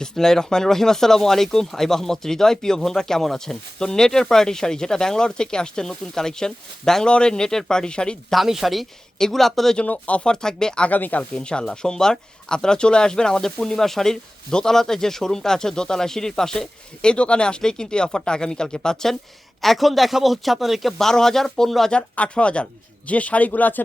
বিসমুল্লাহ রহমান রহিম। আসসালামু আলাইকুম আই মোহাম্মদ হৃদয়। প্রিয় বোনরা, কেমন আছেন? তো নেটের পার্টি শাড়ি, যেটা ব্যাঙ্গালোর থেকে আসছে নতুন কালেকশন, ব্যাঙ্গালোরের নেটের পার্টি শাড়ি, দামি শাড়ি, এগুলো আপনাদের জন্য অফার থাকবে আগামীকালকে, ইনশাআল্লাহ। সোমবার আপনারা চলে আসবেন আমাদের পূর্ণিমা শাড়ির দোতলাতে, যে শোরুমটা আছে দোতলা সিঁড়ির পাশে। এই দোকানে আসলেই কিন্তু এই অফারটা আগামীকালকে পাচ্ছেন। এখন দেখাবো হচ্ছে আপনাদেরকে বারো হাজার, পনেরো হাজার, আঠারো হাজার যে শাড়িগুলো আছে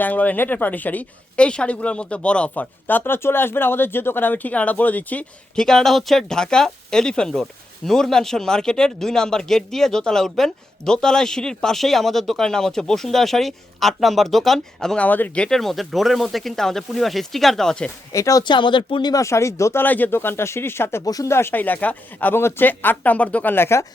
ব্যাঙ্গালোরের নেটের পার্টি শাড়ি। এই শাড়িগুলোর মধ্যে বড় অফার। তা আপনারা চলে আসবেন আমাদের যে দোকানে, আমি ঠিকানাটা বলে দিচ্ছি। ঠিকানাটা হচ্ছে Dhaka elephant road. Noor mansion মার্কেটের দুই নাম্বার গেট দিয়ে দোতলা উঠবেন। দোতলায় সিঁড়ির পাশেই আমাদের দোকানের নাম হচ্ছে বসুন্ধরা শাড়ি, আট নাম্বার দোকান এবং আমাদের গেটের মধ্যে, ডোরের মধ্যে কিন্তু আমাদের পূর্ণিমা স্টিকার দেওয়া আছে। এটা হচ্ছে আমাদের পূর্ণিমা শাড়ির দোতলায় যে দোকানটা, সিঁড়ির সাথে বসুন্ধরা শাড়ি লেখা এবং হচ্ছে আট নাম্বার দোকান লেখা।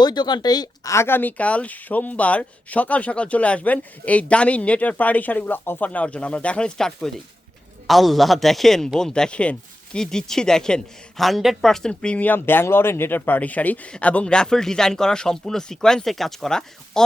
ওই দোকানটাই আগামীকাল সোমবার সকাল সকাল চলে আসবেন এই দামি নেটের পার্টি শাড়িগুলো অফার নেওয়ার জন্য। আমরা দেখানো স্টার্ট করে দিই। আল্লাহ দেখেন, বোন দেখেন। কি দিচ্ছি দেখেন, হান্ড্রেড পার্সেন্ট প্রিমিয়াম ব্যাঙ্গালোরের নেটের পার্টি শাড়ি এবং র্যাফেল ডিজাইন করা, সম্পূর্ণ সিকোয়েন্সে কাজ করা,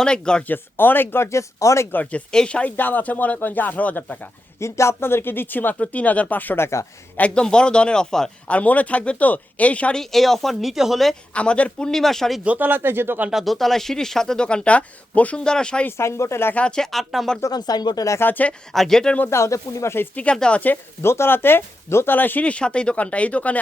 অনেক গর্জেস অনেক গর্জেস অনেক গর্জেস এই শাড়ির দাম আছে মনে করেন যে আঠারো হাজার টাকা। কিন্তু আপনাদেরকে দিচ্ছি মাত্র তিন হাজার পাঁচশো টাকা। একদম বড় ধরনের অফার। আর মনে থাকবে তো, এই শাড়ি, এই অফার নিতে হলে আমাদের পূর্ণিমা শাড়ি, দোতলাতে যে দোকানটা, দোতলায় সিঁড়ির সাথে দোকানটা, বসুন্ধরা শাড়ি সাইনবোর্ডে লেখা আছে, আট নাম্বার দোকান সাইনবোর্ডে লেখা আছে, আর গেটের মধ্যে আমাদের পূর্ণিমা শাড়ি স্টিকার দেওয়া আছে, দোতলাতে, দোতলায় সিঁড়ির সাথেই দোকানটা। এই দোকানে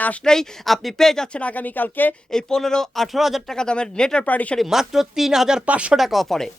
আসলেই আপনি পেয়ে যাচ্ছেন আগামীকালকে এই পনেরো আঠারো হাজার টাকা দামের নেটের পার্টি শাড়ি, মাত্র তিন হাজার পাঁচশো টাকা অফারে।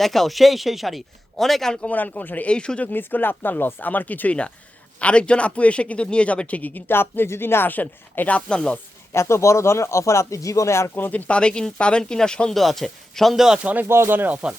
দেখাও, সেই সেই শাড়ি। অনেক আনকমন আনকমন শাড়ি। এই সুযোগ মিস করলে আপনার লস আমার কিছুই না। আরেকজন আপু এসে কিন্তু নিয়ে যাবে ঠিকই, কিন্তু আপনি যদি না আসেন, এটা আপনার লস এত বড় ধরনের অফার আপনি জীবনে আর কোনোদিন পাবে কি পাবেন কি না সন্দেহ আছে। সন্দেহ আছে, অনেক বড় ধরনের অফার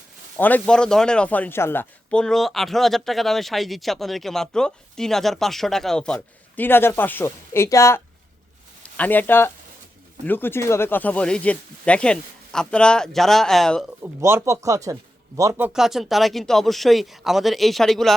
অনেক বড় ধরনের অফার ইনশাল্লাহ পনেরো, আঠারো হাজার টাকা দামের শাড়ি দিচ্ছে আপনাদেরকে মাত্র তিন হাজার পাঁচশো টাকা অফার তিন হাজার পাঁচশো। এইটা আমি একটা লুকোচুরিভাবে কথা বলি যে, দেখেন আপনারা যারা বরপক্ষ আছেন বরপক্ষ আছেন, তারা কিন্তু অবশ্যই আমাদের এই শাড়িগুলা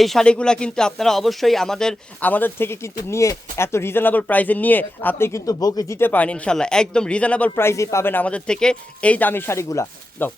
এই শাড়িগুলা কিন্তু আপনারা অবশ্যই আমাদের আমাদের থেকে কিন্তু নিয়ে, এত রিজনেবল প্রাইসে নিয়ে আপনি কিন্তু বউকে দিতে পারেন ইনশাল্লাহ একদম রিজনেবল প্রাইসে পাবেন আমাদের থেকে এই দামি শাড়িগুলা। দাও।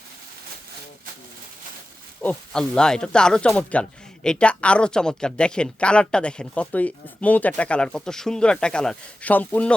ও আল্লাহ, এটা তো আরও চমৎকার। এটা আরও চমৎকার। দেখেন, কালারটা দেখেন, কত স্মুথ একটা কালার, কত সুন্দর একটা কালার। সম্পূর্ণ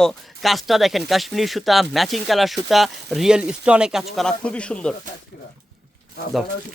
কাজটা দেখেন, কাশ্মীরি সুতা ম্যাচিং কালার সুতা রিয়েল স্টোনে কাজ করা, খুবই সুন্দর।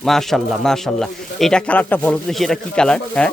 মাশাল্লাহ মাশাল্লাহ। এটা কালারটা বলো তো এটা কি কালার? হ্যাঁ?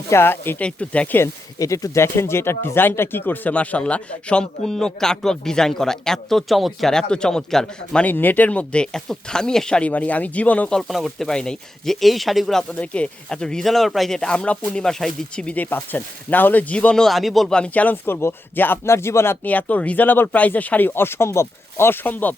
এটা এটা একটু দেখেন, এটা একটু দেখেন যে এটা ডিজাইনটা কি করছে, মাশাল্লাহ। সম্পূর্ণ কাটওয়ার্ক ডিজাইন করা। এত চমৎকার এত চমৎকার। মানে নেটের মধ্যে এত থামিয়ে শাড়ি মানে আমি জীবনেও কল্পনা করতে পারি নাই যে এই শাড়িগুলো আপনাদেরকে এত রিজনেবল প্রাইসে এটা আমরা পূর্ণিমার শাড়ি দিচ্ছি বিদেই পাচ্ছেন। না হলে জীবনেও আমি বলব, আমি চ্যালেঞ্জ করব যে আপনার জীবনে আপনি এত রিজনেবল প্রাইসের শাড়ি অসম্ভব অসম্ভব।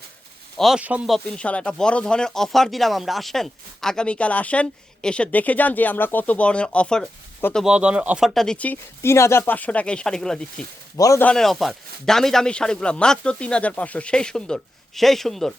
অসম্ভব ইনশাল্লাহ একটা বড় ধরনের অফার দিলাম আমরা। আসেন, আগামীকাল আসেন, এসে দেখে যান যে আমরা কত বড় ধরনের অফার কত বড় ধরনের অফারটা দিচ্ছি। তিন হাজার পাঁচশো টাকা এই শাড়িগুলো দিচ্ছি। বড় ধরনের অফার দামি দামি শাড়িগুলো, মাত্র তিন হাজার পাঁচশো। সেই সুন্দর সেই সুন্দর,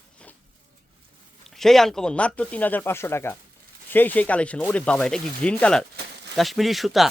সেই আনকমন মাত্র তিন হাজার পাঁচশো টাকা। সেই সেই কালেকশন ওরে বাবা, এটা কি গ্রিন কালার কাশ্মীরি সুতা,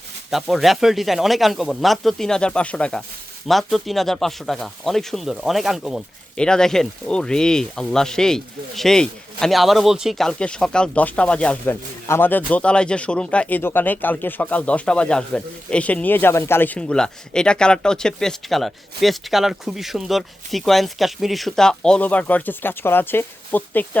তারপর র্যাফেল ডিজাইন অনেক আনকমন মাত্র তিন হাজার পাঁচশো টাকা। মাত্র তিন হাজার পাঁচশো টাকা। অনেক সুন্দর, অনেক আনকমন এটা দেখেন ও রে আল্লাহ, সেই সেই। আমি আবারও বলছি, কালকে সকাল দশটা বাজে আসবেন। আমাদের দোতলায় যে শোরুমটা, এই দোকানে কালকে সকাল দশটা বাজে আসবেন। এসে নিয়ে যাবেন কালেকশনগুলা। এটা কালারটা হচ্ছে পেস্ট কালার। পেস্ট কালার খুবই সুন্দর, সিকোয়েন্স, কাশ্মীরি সুতা অল ওভার গর্জেস কাজ করা আছে। প্রত্যেকটা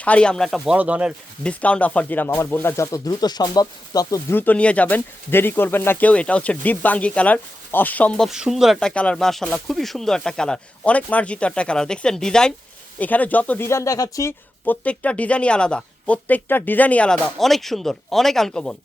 শাড়ি আমরা একটা বড় ধরনের ডিসকাউন্ট অফার দিলাম। আমার বোনরা যত দ্রুত সম্ভব, তত দ্রুত নিয়ে যাবেন। দেরি করবেন না কেউ, এটা হচ্ছে ডিপ বাঙ্গি কালার। অসম্ভব সুন্দর একটা কালার মার্শাল্লাহ খুবই সুন্দর একটা কালার। অনেক মার্জিত একটা কালার। দেখছেন, ডিজাইন এখানে যত ডিজাইন দেখাচ্ছি, প্রত্যেকটা ডিজাইনই আলাদা, প্রত্যেকটা ডিজাইনই আলাদা, অনেক সুন্দর, অনেক আনকমন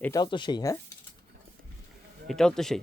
এটাও তো সেই হ্যাঁ? এটাও তো সেই।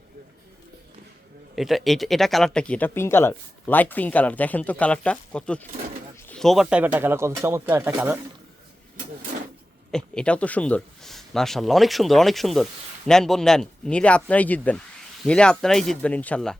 এটা এটা কালারটা কি? এটা pink colour light pink colour দেখেন তো কালারটা কত সোবার টাইপ একটা কালার কত চমৎকার একটা কালার এটাও তো সুন্দর। মার্শাল্লাহ অনেক সুন্দর অনেক সুন্দর। নেন বোন, নেন। নিলে আপনারাই জিতবেন। নিলে আপনারাই জিতবেন ইনশাল্লাহ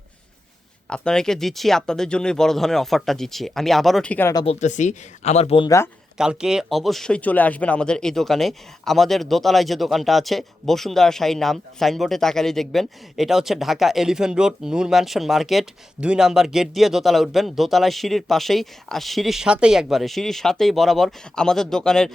আপনাদেরকে দিচ্ছি, আপনাদের জন্যই বড় ধরনের অফারটা দিচ্ছি। আমি আবারও ঠিকানাটা বলতেছি, আমার বোনরা, কালকে অবশ্যই চলে আসবেন আমাদের এই দোকানে। আমাদের দোতলায় যে দোকানটা আছে, বসুন্ধরা শাহী নাম, সাইনবোর্ডে তাকালেই দেখবেন। এটা হচ্ছে Dhaka elephant road, Noor mansion market, দুই নাম্বার গেট দিয়ে দোতলা উঠবেন। দোতলায় সিঁড়ির পাশেই, আর সিঁড়ির সাথেই একবারে, সিঁড়ির সাথেই বরাবর আমাদের দোকানের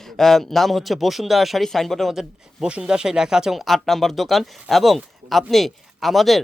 নাম হচ্ছে বসুন্ধরা শাড়ি সাইনবোর্ডের মধ্যে বসুন্ধরা শাড়ি লেখা আছে এবং আট নাম্বার দোকান। এবং আপনি আমাদের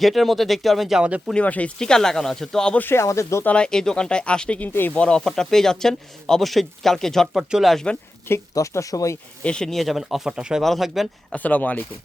গেটের মধ্যে দেখতে পারবেন যে আমাদের পূর্ণিমা স্টিকার লাগানো আছে। তো অবশ্যই আমাদের দোতলায় এই দোকানটায় আসলে কিন্তু এই বড় অফারটা পেয়ে যাচ্ছেন। অবশ্যই কালকে ঝটপট চলে আসবেন। ঠিক দশটার সময় এসে নিয়ে যাবেন অফারটা সবাই ভালো থাকবেন। আসসালামু আলাইকুম।